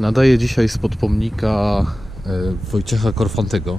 Nadaję dzisiaj spod pomnika e, Wojciecha Korfantego.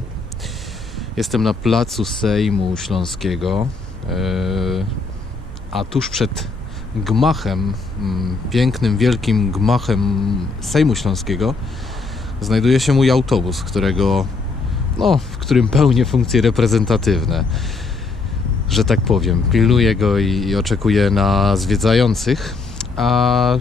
Jestem na placu Sejmu Śląskiego, e, a tuż przed gmachem, mm, pięknym, wielkim gmachem Sejmu Śląskiego znajduje się mój autobus, którego, no, w którym pełnię funkcje reprezentatywne, że tak powiem. Pilnuję go i, i oczekuję na zwiedzających a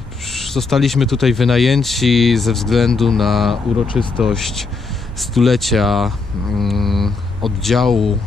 zostaliśmy tutaj wynajęci ze względu na uroczystość stulecia mm, oddziału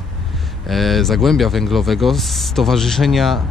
e, Zagłębia Węglowego Stowarzyszenia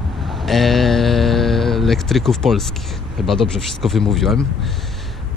Elektryków Polskich. Chyba dobrze wszystko wymówiłem.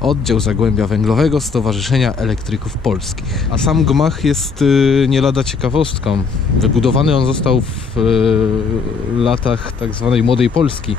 Oddział Zagłębia Węglowego Stowarzyszenia Elektryków Polskich. A sam gmach jest y, nie lada ciekawostką. Wybudowany on został w y, latach tak zwanej Młodej Polski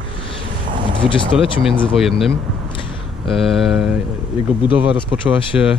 w dwudziestoleciu międzywojennym. E, Jego budowa rozpoczęła się e,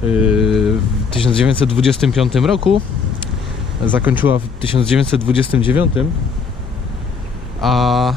w 1925 roku, zakończyła w 1929, a e,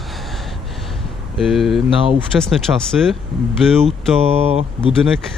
na ówczesne czasy był to budynek,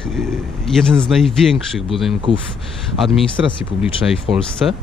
jeden z największych budynków administracji publicznej w Polsce.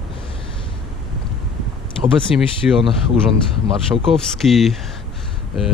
Obecnie mieści on Urząd Marszałkowski,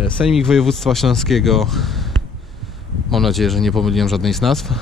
Sejmik Województwa Śląskiego. Mam nadzieję, że nie pomyliłem żadnej z nazw.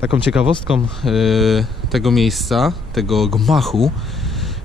Taką ciekawostką e, tego miejsca, tego gmachu,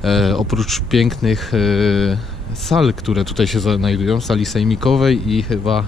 e, oprócz pięknych e, sal, które tutaj się znajdują, sali sejmikowej i chyba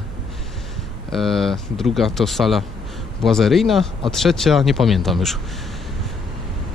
e, druga to sala błazeryjna, a trzecia nie pamiętam już.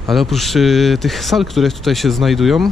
Ale oprócz e, tych sal, które tutaj się znajdują,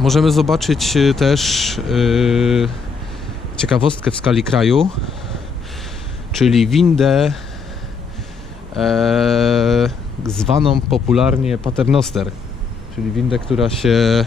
możemy zobaczyć e, też e, ciekawostkę w skali kraju, czyli windę e, zwaną popularnie paternoster, czyli windę, która się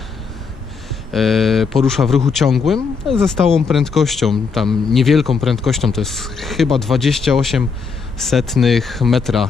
e, porusza w ruchu ciągłym ze stałą prędkością, tam niewielką prędkością, to jest chyba 28 setnych metra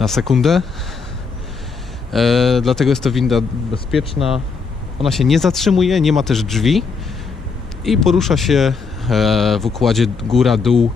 na sekundę. E, dlatego jest to winda bezpieczna. Ona się nie zatrzymuje, nie ma też drzwi i porusza się w układzie góra-dół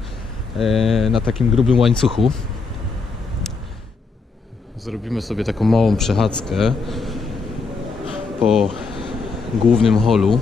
e, na takim grubym łańcuchu. Zrobimy sobie taką małą przechadzkę po głównym holu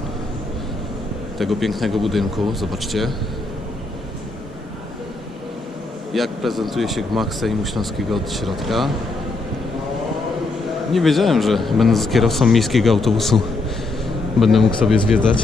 tego pięknego budynku. Zobaczcie, jak prezentuje się gmach Sejmu Śląskiego od środka. Nie wiedziałem, że będąc kierowcą miejskiego autobusu będę mógł sobie zwiedzać.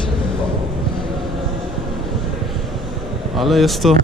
Ale jest to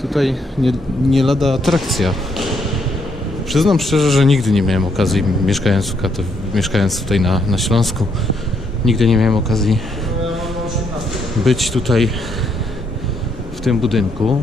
tutaj nie, nie lada atrakcja. Przyznam szczerze, że nigdy nie miałem okazji, mieszkając, w mieszkając tutaj na, na Śląsku, nigdy nie miałem okazji być tutaj w tym budynku.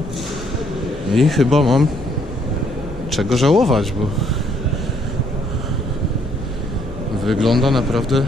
I chyba mam czego żałować, bo wygląda naprawdę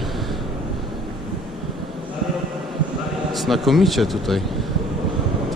znakomicie tutaj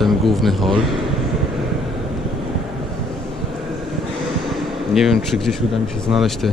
ten główny hol. Nie wiem, czy gdzieś uda mi się znaleźć te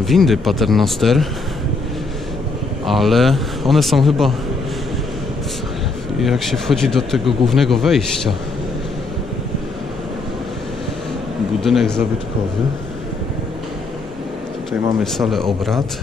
windy Paternoster, ale one są chyba jak się wchodzi do tego głównego wejścia. Budynek zabytkowy. Tutaj mamy salę obrad.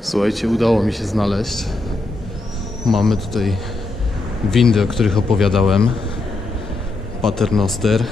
Słuchajcie, udało mi się znaleźć. Mamy tutaj windy, o których opowiadałem. Paternoster.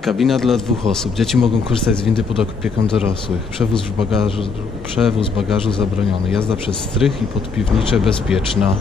Kabina dla dwóch osób. Dzieci mogą korzystać z windy pod opieką dorosłych. Przewóz bagażu, przewóz bagażu zabroniony. Jazda przez strych i podpiwnicze bezpieczna.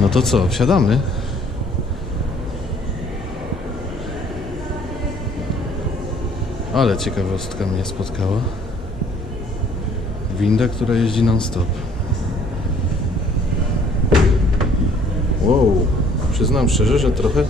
No to co, wsiadamy? Ale ciekawostka mnie spotkała. Winda, która jeździ non-stop. Wow, przyznam szczerze, że trochę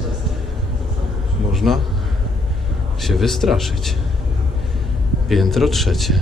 można się wystraszyć. Piętro trzecie.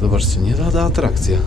Zobaczcie, nie lada atrakcja.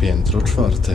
Piętro czwarte.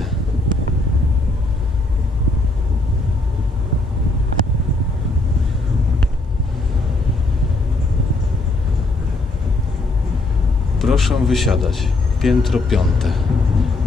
Proszę wysiadać. Piętro piąte.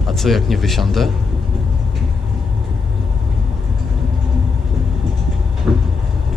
A co jak nie wysiądę?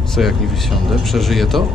Co jak nie wysiądę? Przeżyję to?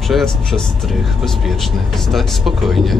Przejazd przez strych, bezpieczny. Stać spokojnie.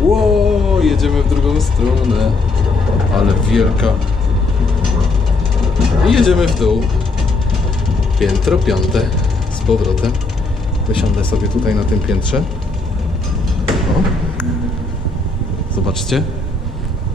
Ło, jedziemy w drugą stronę. Ale wielka. I jedziemy w dół. Piętro piąte. Z powrotem. Wysiądę sobie tutaj na tym piętrze. O. Zobaczcie.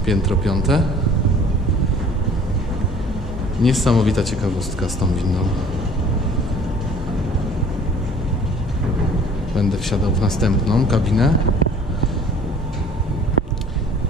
Piętro piąte. Niesamowita ciekawostka z tą windą. Będę wsiadał w następną kabinę.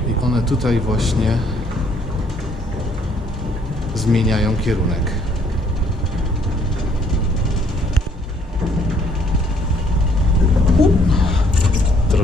I one tutaj właśnie zmieniają kierunek.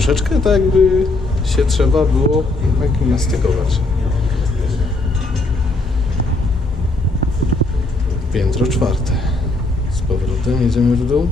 Troszeczkę tak jakby się trzeba było jednak gimnastykować. Piętro czwarte. Z powrotem jedziemy w dół.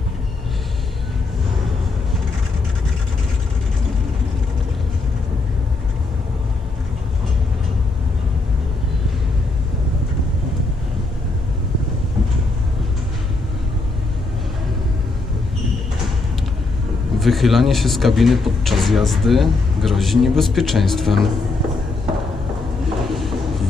Wychylanie się z kabiny podczas jazdy grozi niebezpieczeństwem.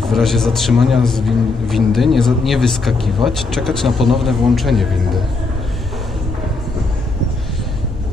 W razie zatrzymania z win windy nie, za- nie wyskakiwać, czekać na ponowne włączenie windy.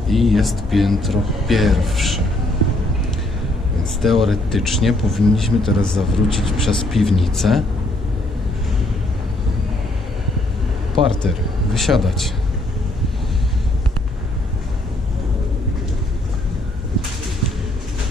I jest piętro pierwsze. Więc teoretycznie powinniśmy teraz zawrócić przez piwnicę. Parter, wysiadać.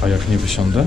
A jak nie wysiądę?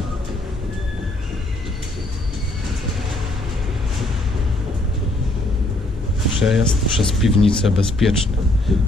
Przejazd przez piwnicę bezpieczny.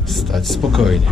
Stać spokojnie.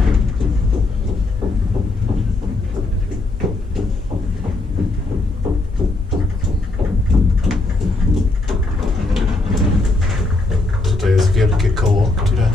Tutaj jest wielkie koło, które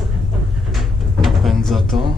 napędza to.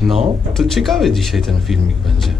No, to ciekawy dzisiaj ten filmik będzie.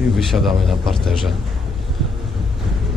I wysiadamy na parterze.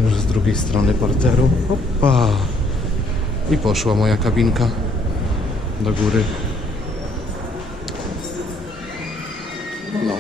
Już z drugiej strony parteru. Opa! I poszła moja kabinka do góry. No.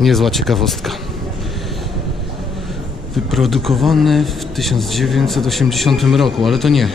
Niezła ciekawostka. Wyprodukowane w 1980 roku, ale to nie.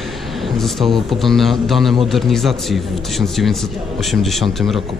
Zostało podane dane modernizacji w 1980 roku.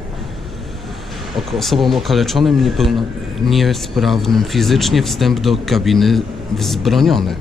Ok- Osobom okaleczonym, niepełno, niesprawnym fizycznie wstęp do kabiny wzbroniony.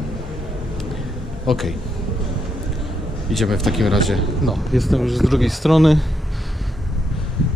Okej. Idziemy w takim razie. No, jestem już z drugiej strony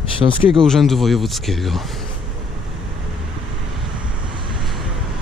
Śląskiego Urzędu Wojewódzkiego.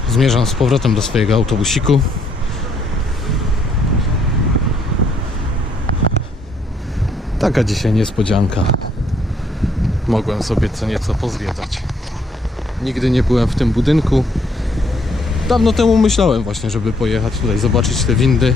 Zmierzam z powrotem do swojego autobusiku. Taka dzisiaj niespodzianka. Mogłem sobie co nieco pozwiedzać. Nigdy nie byłem w tym budynku. Dawno temu myślałem właśnie, żeby pojechać tutaj, zobaczyć te windy.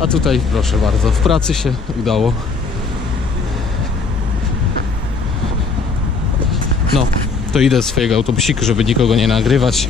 A tutaj, proszę bardzo, w pracy się udało. No, to idę z swojego autobusiku, żeby nikogo nie nagrywać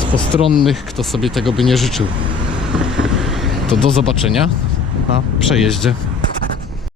z postronnych, kto sobie tego by nie życzył. To do zobaczenia na przejeździe.